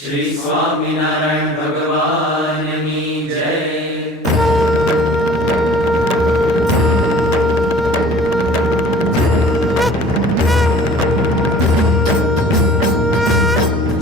श्री स्वामीनारायण भगवान की जय।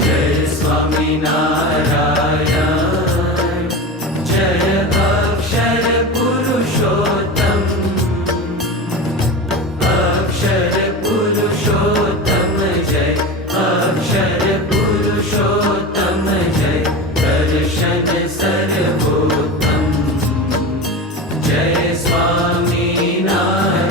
जय स्वामीनारायण जय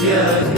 Yeah.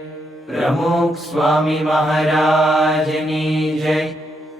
प्रमुक् स्वामि महाराजने जय।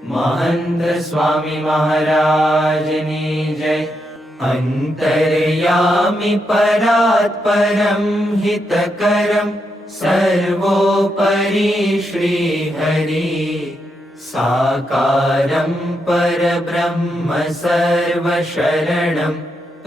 महन्तस्वामि महाराजने जय। अन्तर्यामि परात्परं हितकरं सर्वोपरि श्रीहरि। साकारं परब्रह्म सर्वशरणं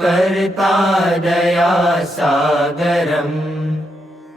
कर्ता दया सागरम्।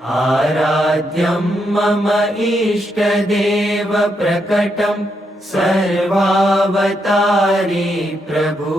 आराध्यं मम इष्टदेव प्रकटं सर्वावतारी प्रभु।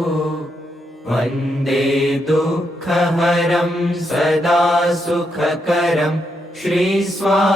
वन्दे दुःखहरं सदा सुखकरं श्रीस्वामिनारायणम्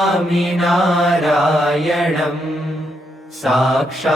साक्षादक्षरधाम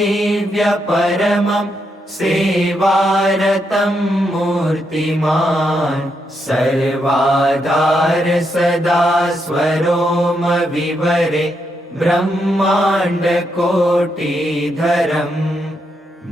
दिव्यपरमम् सेवारतं मूर्तिमान् सर्वादारसदा स्वरोम विवरे ब्रह्माण्डकोटिधरम्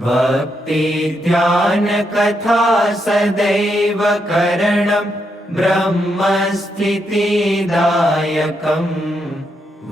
भक्ति ध्यानकथा सदैव करणम् ब्रह्मस्थितिदायकम्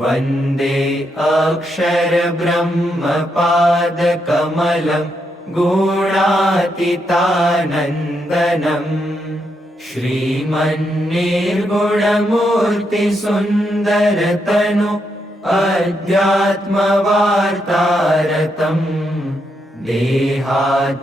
वन्दे अक्षरब्रह्मपादकमलम्। गुणातितानन्दनम् श्रीमन्निर्गुणमूर्तिसुन्दरतनु अध्यात्मवार्तारतम् देहातीतदशा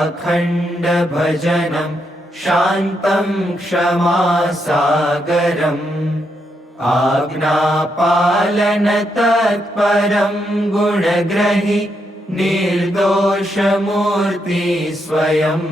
अखण्डभजनम् शान्तम् क्षमासागरम् आज्ञापालन तत्परम् गुणग्रहि निर्दोषमूर्ति स्वयं।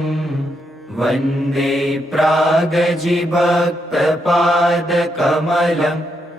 वन्दे प्रागजिभक्तपादकमलं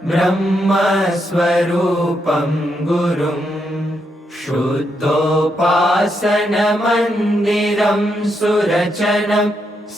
ब्रह्मस्वरूपं गुरुम् शुद्धोपासनमन्दिरं सुरचनं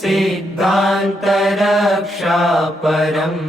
सिद्धान्तरक्षापरम्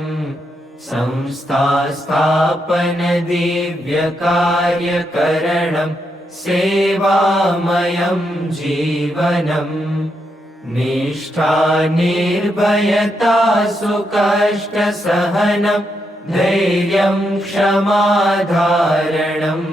संस्थास्थापनदिव्यकार्यकरणम् सेवामयम् जीवनम् निष्ठा निर्भयता सुकष्टसहनम् धैर्यम् क्षमाधारणम्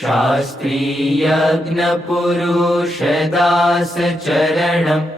शास्त्रीयज्ञपुरुषदासचरणम्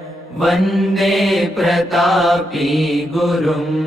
वन्दे प्रतापी गुरुम्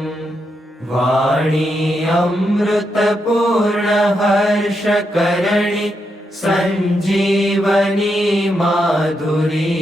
वाणी अमृतपूर्णहर्षकरणि सञ्जीवनी माधुरी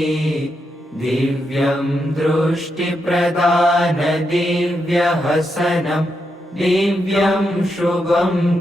दिव्यं दृष्टिप्रदान देव्य हसनम् दिव्यम्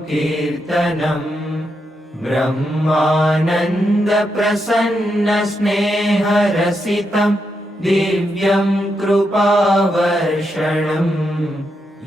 कीर्तनम् ब्रह्मानन्दप्रसन्नस्नेहरसितं दिव्यं कृपावर्षणम्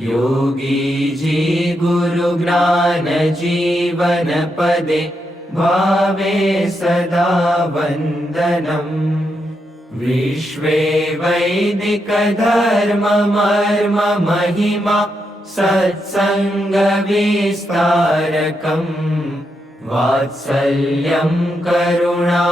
योगी जी गुरुज्ञानजीवनपदे भावे सदा वन्दनम् विश्वे वैदिकधर्ममर्म महिमा सत्सङ्गविस्तारकम्। वात्सल्यम् करुणा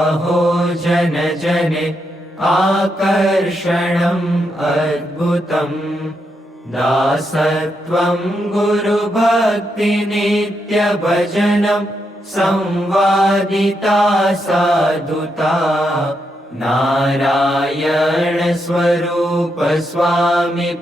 अहो जन जने आकर्षणम् अद्भुतम्। दासत्वम् गुरुभक्तिनित्यभजनम् संवादिता साधुता। नारायणस्वरूप स्वामि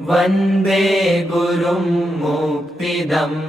वन्दे गुरुं मुक्तिदम्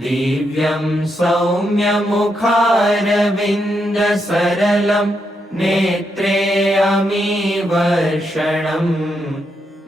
दिव्यं सौम्यमुखारविन्दसरलं नेत्रे अमीवर्षणम्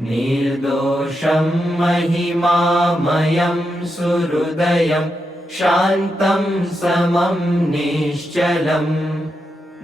निर्दोषं महिमामयं सुहृदयम्। शान्तं समं निश्चलम्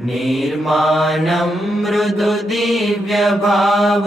निर्माणं मृदु दिव्यभाव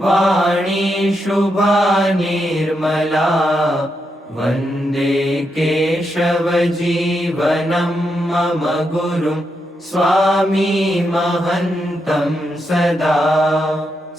वाणी शुभा निर्मला वन्दे केशवजीवनं मम गुरुं स्वामी महन्तं सदा।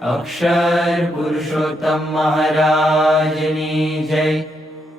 અક્ષર પુરુષોત્તમ મહારાજની જય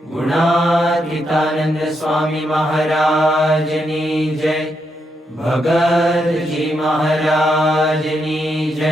ગુણાતીતાનંદ સ્વામી મહારાજની જય ભગતજી મહારાજની જય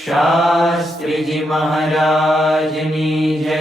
શાસ્ત્રીજી મહારાજની જય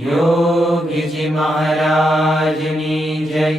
યોગીજી મહારાજની જય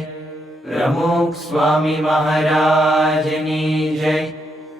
પ્રમુખ સ્વામી મહારાજની જય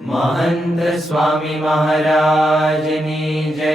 મહંત સ્વામી મહારાજની જય